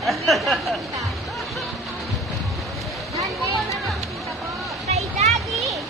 Kay Daddy!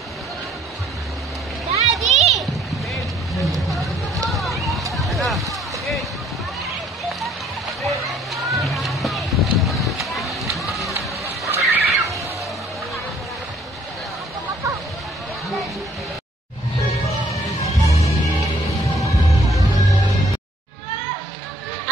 Daddy!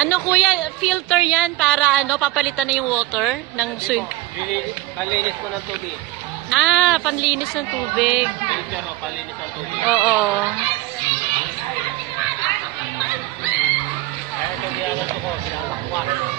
Ano kuya, filter yan para ano, papalitan na yung water ng swim. Palinis mo ng tubig. Ah, panlinis ng tubig. Filter o palinis ng tubig. Oo.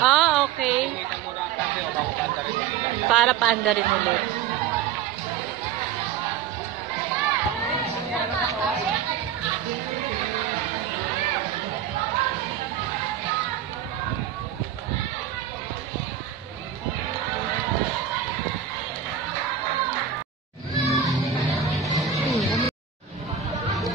Ah, okay. Kita muna ang tabi o bago panda rin. Para paanda rin ulit.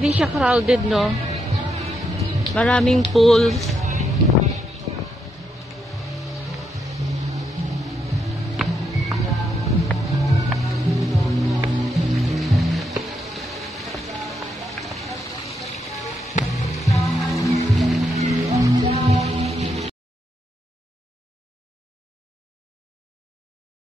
Hindi siya crowded, no? Maraming pools.